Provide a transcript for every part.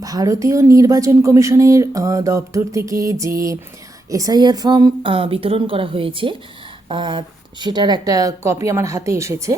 ভারতীয় নির্বাচন কমিশনের দপ্তর থেকে যে এসআইআর ফর্ম বিতরণ করা হয়েছে সেটার একটা কপি আমার হাতে এসেছে।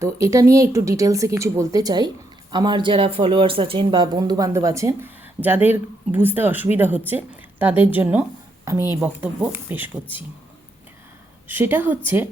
তো এটা নিয়ে একটু ডিটেলসে কিছু বলতে চাই। আমার যারা ফলোয়ার্স আছেন বা বন্ধু বান্ধব আছেন, যাদের বুঝতে অসুবিধা হচ্ছে, তাদের জন্য আমি এই বক্তব্য পেশ করছি। সেটা হচ্ছে,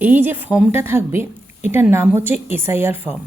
এই যে ফর্মটা থাকবে, এটার নাম হচ্ছে এসআইআর ফর্ম।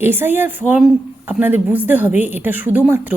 এসআইআর ফর্ম আপনাদের বুঝতে হবে, এটা শুধুমাত্র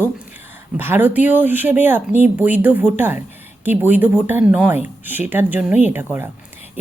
ভারতীয় হিসেবে আপনি বৈধ ভোটার কি বৈধ ভোটার নয়, সেটার জন্যই এটা করা।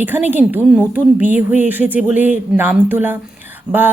এখানে কিন্তু নতুন বিয়ে হয়ে এসেছে বলে নাম তোলা বা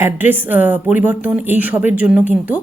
অ্যাড্রেস পরিবর্তন এই সবের জন্য কিন্তু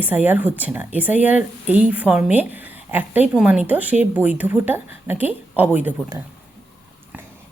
এসআইআর হচ্ছে না। এসআইআর এই ফর্মে একটাই প্রমাণিত, সে বৈধ ভোটার নাকি অবৈধ ভোটার।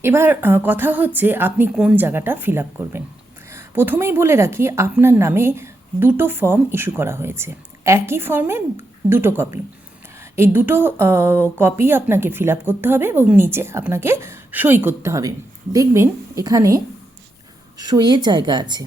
এবার কথা হচ্ছে আপনি কোন জায়গাটা ফিল আপ করবেন। প্রথমেই বলে রাখি, আপনার নামে দুটো ফর্ম ইস্যু করা হয়েছে। একই ফর্মে দুটো কপি এই দুটো কপি আপনাকে ফিল আপ করতে হবে এবং নিচে আপনাকে সই করতে হবে। দেখবেন, এখানে সইয়ের জায়গা আছে।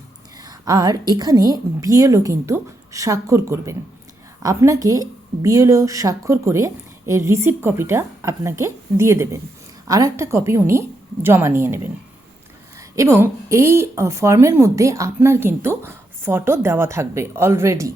আর এখানে বিএলও কিন্তু স্বাক্ষর করবেন। আপনাকে বিএলও স্বাক্ষর করে এর রিসিভ কপিটা আপনাকে দিয়ে দেবেন। আর একটা কপি উনি জমা নিয়ে নেবেন। এবং এই ফর্মের মধ্যে আপনার কিন্তু ফটো দেওয়া থাকবে অলরেডি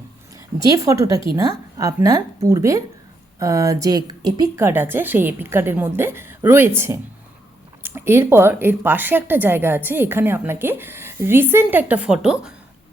যে ফটোটা কিনা আপনার পূর্বের যে এপিক কার্ড আছে, সেই এপিক কার্ডের মধ্যে রয়েছে। এরপর এর পাশে একটা জায়গা আছে, এখানে আপনাকে রিসেন্ট একটা ফটো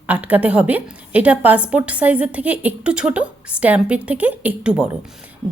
আটকাতে হবে। এটা পাসপোর্ট সাইজের থেকে একটু ছোট স্ট্যাম্পের থেকে একটু বড়।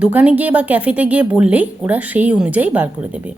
দোকানে গিয়ে বা ক্যাফেতে গিয়ে বললেই ওরা সেই অনুযায়ী বার করে দেবে।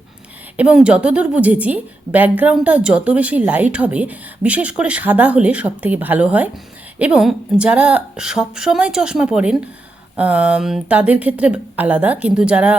এবং যতদূর বুঝেছি, ব্যাকগ্রাউন্ডটা যত বেশি লাইট হবে, বিশেষ করে সাদা হলে সব থেকে ভালো হয়। এবং যারা সব সময় চশমা পরেন তাদের ক্ষেত্রে আলাদা। কিন্তু যারা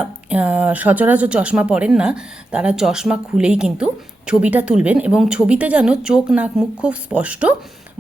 সচরাচর চশমা পরেন না, তারা চশমা খুলেই কিন্তু ছবিটা তুলবেন এবং ছবিতে যেন চোখ, নাক, মুখ খুব স্পষ্ট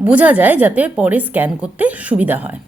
বোঝা যায়, যাতে পরে স্ক্যান করতে সুবিধা হয়।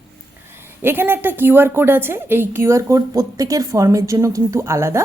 এখানে একটা কিউআর কোড আছে। এই কিউআর কোড প্রত্যেকের ফর্মের জন্য কিন্তু আলাদা।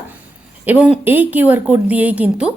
এবং এই কিউআর কোড দিয়েই কিন্তু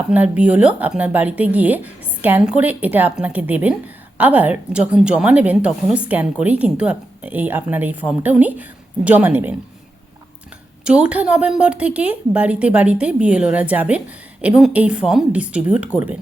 আপনার বিওলো আপনার বাড়িতে গিয়ে স্ক্যান করে এটা আপনাকে দেবেন। আবার যখন জমা নেবেন তখনও স্ক্যান করেই কিন্তু এই আপনার এই ফর্মটা উনি জমা নেবেন। চৌঠা নভেম্বর থেকে বাড়িতে বাড়িতে বিএলওরা যাবেন এবং এই ফর্ম ডিস্ট্রিবিউট করবেন।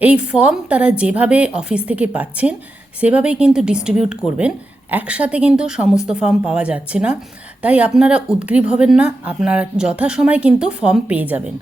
এই ফর্ম তারা যেভাবে অফিস থেকে পাচ্ছেন সেভাবেই কিন্তু ডিস্ট্রিবিউট করবেন। একসাথে কিন্তু সমস্ত ফর্ম পাওয়া যাচ্ছে না। তাই আপনারা উদ্গ্রীব হবেন না, আপনারা যথাসময় কিন্তু ফর্ম পেয়ে যাবেন।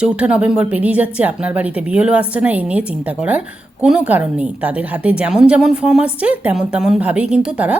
চৌঠা নভেম্বর পেরিয়ে যাচ্ছে, আপনার বাড়িতে বিএলও আসছে না, এই নিয়ে চিন্তা করার কোনো কারণ নেই। তাদের হাতে যেমন যেমন ফর্ম আসছে, তেমন তেমনভাবেই কিন্তু তারা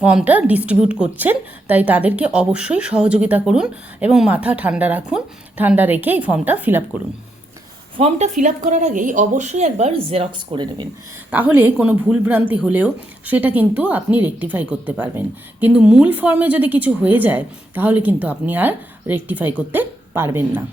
ফর্মটা ডিস্ট্রিবিউট করছেন। তাই তাদেরকে অবশ্যই সহযোগিতা করুন এবং মাথা ঠান্ডা রাখুন। ঠান্ডা রেখে এই ফর্মটা ফিল আপ করুন। ফর্মটা ফিল আপ করার আগেই অবশ্যই একবার জেরক্স করে নেবেন। তাহলে কোনো ভুলভ্রান্তি হলেও সেটা কিন্তু আপনি রেকটিফাই করতে পারবেন। কিন্তু মূল ফর্মে যদি কিছু হয়ে যায়, তাহলে কিন্তু আপনি আর রেকটিফাই করতে পারবেন না।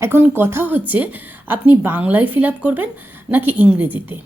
এখন কথা হচ্ছে, আপনি বাংলায় ফিল আপ করবেন নাকি ইংরেজিতে?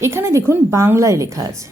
এখানে দেখুন, বাংলায় লেখা আছে।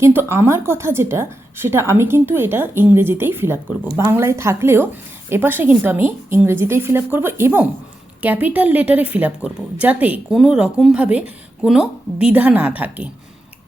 কিন্তু আমার কথা যেটা, সেটা আমি কিন্তু এটা ইংরেজিতেই ফিল আপ করব। বাংলায় থাকলেও এপাশে কিন্তু আমি ইংরেজিতেই ফিল আপ করব এবং ক্যাপিটাল লেটারে ফিল আপ করব, যাতে কোনো রকমভাবে কোনো দ্বিধা না থাকে।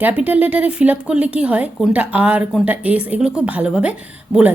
ক্যাপিটাল লেটারে ফিল আপ করলে কি হয়? কোনটা আর কোনটা এস এগুলো খুব ভালোভাবে বলা,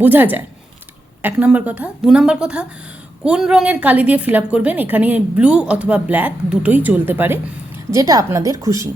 বোঝা যায়। এক নম্বর কথা। দু নম্বর কথা, কোন রঙের কালি দিয়ে ফিল আপ করবেন? এখানে ব্লু অথবা ব্ল্যাক দুটোই চলতে পারে, যেটা আপনাদের খুশি।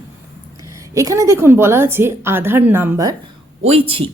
এখানে দেখুন বলা আছে আধার নাম্বার ঐচ্ছিক।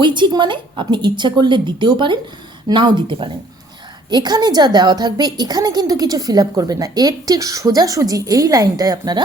ঐচ্ছিক মানে আপনি ইচ্ছা করলে দিতেও পারেন, নাও দিতে পারেন। এখানে যা দেওয়া থাকবে, এখানে কিন্তু কিছু ফিল আপ করবেন না। এর ঠিক সোজাসুজি এই লাইনটায় আপনারা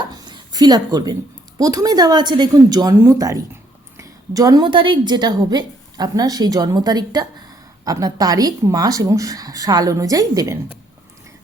ফিল আপ করবেন। প্রথমে দেওয়া আছে দেখুন, জন্ম তারিখ। জন্ম তারিখ যেটা হবে, আপনার সেই জন্ম তারিখটা আপনার তারিখ, মাস এবং সাল অনুযায়ী দেবেন।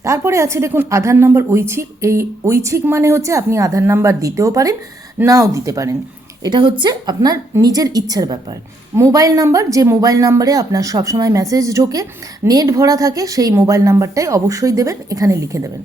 তারপরে আছে দেখুন, আধার নাম্বার ঐচ্ছিক। এই ঐচ্ছিক মানে হচ্ছে আপনি আধার নাম্বার দিতেও পারেন, নাও দিতে পারেন। এটা হচ্ছে আপনার নিজের ইচ্ছার ব্যাপার। মোবাইল নাম্বার, যে মোবাইল নাম্বারে আপনার সবসময় মেসেজ ঢোকে, নেট ভরা থাকে, সেই মোবাইল নাম্বারটাই অবশ্যই দেবেন, এখানে লিখে দেবেন।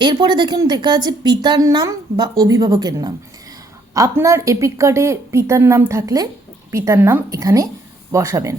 এরপরে দেখুন, দেখা আছে পিতার নাম বা অভিভাবকের নাম। আপনার এপিক কার্ডে পিতার নাম থাকলে পিতার নাম এখানে বসাবেন।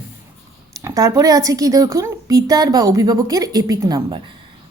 তারপরে আছে কি দেখুন, পিতার বা অভিভাবকের এপিক নাম্বার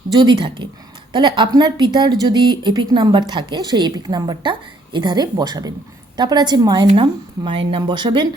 যদি থাকে। তাহলে আপনার পিতার যদি এপিক নাম্বার থাকে, সেই এপিক নাম্বারটা এধারে বসাবেন। তারপর আছে মায়ের নাম মায়ের নাম বসাবেন,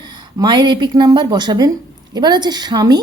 মায়ের এপিক নাম্বার বসাবেন। এবার আছে স্বামী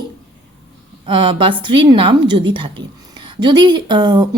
বা স্ত্রীর নাম যদি থাকে। যদি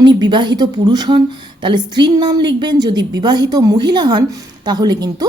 উনি বিবাহিত পুরুষ হন, তাহলে স্ত্রীর নাম লিখবেন। যদি বিবাহিত মহিলা হন, তাহলে কিন্তু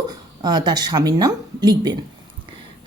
তার স্বামীর নাম লিখবেন।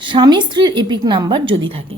স্বামী স্ত্রীর এপিক নাম্বার যদি থাকে।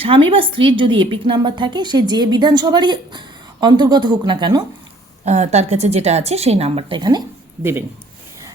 স্বামী বা স্ত্রীর যদি এপিক নাম্বার থাকে, সে যে বিধানসভারই অন্তর্গত হোক না কেন তার কাছে যেটা আছে, সেই নাম্বারটা এখানে দেবেন।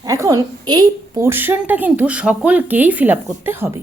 এখন এই পোর্শনটা কিন্তু সকলকেই ফিল আপ করতে হবে।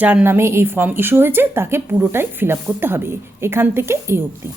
যার নামে এই ফর্ম ইস্যু হয়েছে, তাকে পুরোটাই ফিল আপ করতে হবে, এখান থেকে এই অবধি।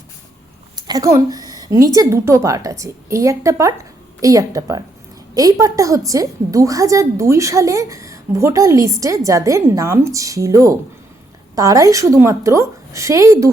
এখন নিচে দুটো পার্ট আছে, এই একটা পার্ট এই একটা পার্ট এই পার্টটা হচ্ছে দু দুই সালে ভোটার লিস্টে যাদের নাম ছিল, তারাই শুধুমাত্র সেই দু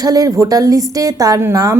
সালের ভোটার লিস্টে তার নাম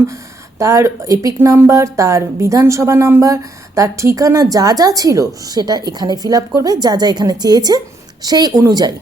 তার এপিক নাম্বার তার বিধানসভা নাম্বার তার ঠিকানা যা যা ছিল সেটা এখানে ফিল আপ করবে, যা যা এখানে চেয়েছে সেই অনুযায়ী।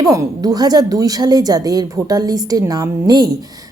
এবং দু দুই সালে যাদের ভোটার লিস্টে নাম নেই,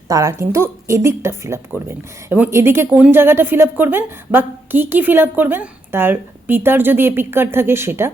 তারা কিন্তু এদিকটা ফিল আপ করবেন। এবং এদিকে কোন জায়গাটা ফিল আপ করবেন বা কি কি ফিল আপ করবেন, তার পিতার যদি এপিক কার্ড থাকে সেটা।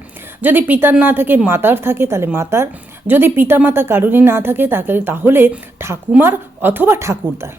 যদি পিতার না থাকে, মাতার থাকে, তাহলে মাতার। যদি পিতা মাতা কারোরই না থাকে, তাকে তাহলে ঠাকুমার অথবা ঠাকুরদার।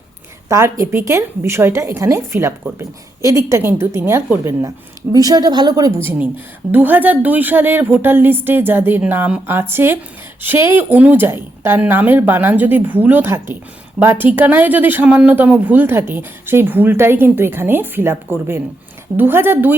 তার এপিকের বিষয়টা এখানে ফিল আপ করবেন। এদিকটা কিন্তু তিনি আর করবেন না। বিষয়টা ভালো করে বুঝে নিন। দু সালের ভোটার লিস্টে যাদের নাম আছে, সেই অনুযায়ী তার নামের বানান যদি ভুলও থাকে বা ঠিকানায় যদি সামান্যতম ভুল থাকে, সেই ভুলটাই কিন্তু এখানে ফিল আপ করবেন। দু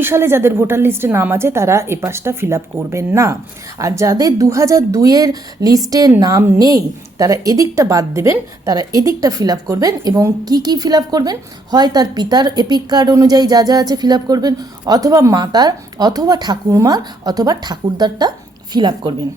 সালে যাদের ভোটার লিস্টে নাম আছে, তারা এ পাশটা ফিল আপ করবেন না। আর যাদের দু হাজার দুইয়ের লিস্টে নাম নেই, তারা এদিকটা বাদ দেবেন, তারা এদিকটা ফিল আপ করবেন এবং কি কি ফিল আপ করবেন? হয় তার পিতার এপিক কার্ড অনুযায়ী যা যা আছে ফিল আপ করবেন, অথবা মাতার, অথবা ঠাকুরমার, অথবা ঠাকুরদারটা ফিল আপ করবেন।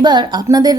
এবার আপনাদের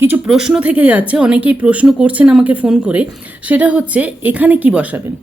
কিছু প্রশ্ন থেকে যাচ্ছে অনেকেই প্রশ্ন করছেন আমাকে ফোন করে। সেটা হচ্ছে, এখানে কি বসাবেন?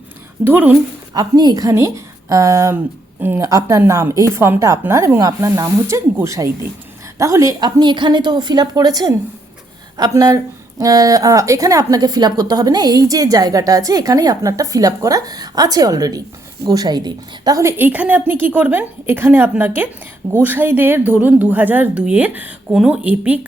ধরুন, আপনি এখানে আপনার নাম, এই ফর্মটা আপনার এবং আপনার নাম হচ্ছে গোসাই দে। তাহলে আপনি এখানে তো ফিল আপ করেছেন। আপনার এখানে আপনাকে ফিল করতে হবে না, এই যে জায়গাটা আছে, এখানেই আপনারটা ফিল করা আছে অলরেডি গোসাইদে তাহলে এইখানে আপনি কি করবেন? এখানে আপনাকে গোসাইদের ধরুন দু হাজার দুইয়ের কোনো এপিক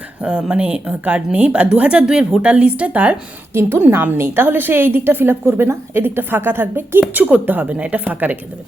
মানে কার্ড নেই, বা দু হাজার দুইয়ের ভোটার লিস্টে তার কিন্তু নাম নেই। তাহলে সে এই দিকটা ফিল করবে না, এই দিকটা ফাঁকা থাকবে, কিচ্ছু করতে হবে না, এটা ফাঁকা রেখে দেবেন।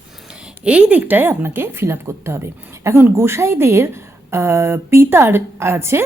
এই দিকটায় আপনাকে ফিল করতে হবে। এখন গোসাইদের পিতার আছে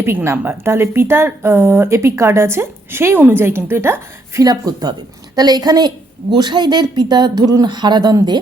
এপিক নাম্বার তাহলে পিতার এপিক কার্ড আছে, সেই অনুযায়ী কিন্তু এটা ফিল আপ করতে হবে। তাহলে এখানে গোসাইদের পিতা ধরুন হারাদন দে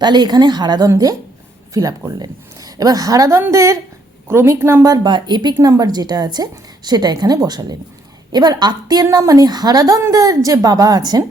তাহলে এখানে হারাদন দে ফিল আপ করলেন। এবার হারাদনদের ক্রমিক নাম্বার বা এপিক নাম্বার যেটা আছে, সেটা এখানে বসালেন। এবার আত্মীয়ের নাম মানে হারাদনদের যে বাবা আছেন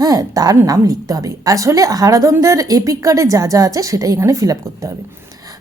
হ্যাঁ তার নাম লিখতে হবে। আসলে হারাদনদের এপিক কার্ডে যা যা আছে, সেটাই এখানে ফিল আপ করতে হবে।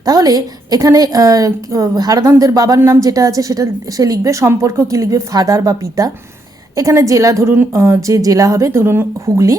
তাহলে এখানে হারাধানদের বাবার নাম যেটা আছে সেটা সে লিখবে, সম্পর্ক কি লিখবে ফাদার বা পিতা। এখানে জেলা ধরুন যে জেলা হবে, ধরুন হুগলি।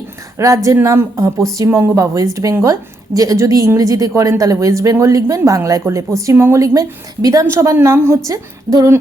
রাজ্যের নাম পশ্চিমবঙ্গ বা ওয়েস্ট বেঙ্গল। যে, যদি ইংরেজিতে করেন তাহলে ওয়েস্ট বেঙ্গল লিখবেন, বাংলায় করলে পশ্চিমবঙ্গ লিখবেন। বিধানসভার নাম হচ্ছে, ধরুন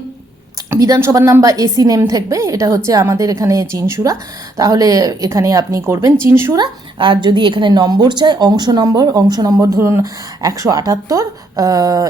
বিধানসভার নাম বা এসি নেম থাকবে, এটা হচ্ছে আমাদের এখানে চিনসুরা। তাহলে এখানে আপনি করবেন চিনসুরা। আর যদি এখানে নম্বর চাই, অংশ নম্বর অংশ নম্বর ধরুন একশো আটাত্তর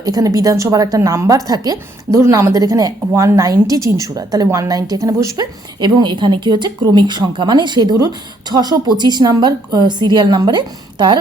এখানে বিধানসভার একটা নাম্বার থাকে। ধরুন আমাদের এখানে ওয়ান নাইনটি চিনসুরা, তাহলে ওয়ান নাইনটি এখানে বসবে। এবং এখানে কি হচ্ছে? ক্রমিক সংখ্যা। মানে সে ধরুন ছশো পঁচিশ নাম্বার সিরিয়াল নাম্বারে তার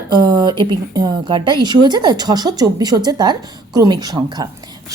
এপিক কার্ডটা ইস্যু হয়েছে, তাই ছশো চব্বিশ হচ্ছে তার ক্রমিক সংখ্যা।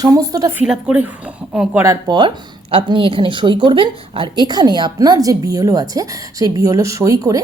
সমস্তটা ফিল আপ করে করার পর আপনি এখানে সই করবেন। আর এখানে আপনার যে বিএলও আছে, সেই বিএলও সই করে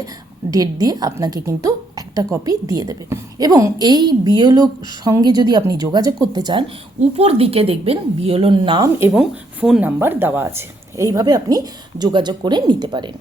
ডেট দিয়ে আপনাকে কিন্তু একটা কপি দিয়ে দেবে। এবং এই বিএলও সঙ্গে যদি আপনি যোগাযোগ করতে চান, উপর দিকে দেখবেন বিএলওর নাম এবং ফোন নাম্বার দেওয়া আছে। এইভাবে আপনি যোগাযোগ করে নিতে পারেন।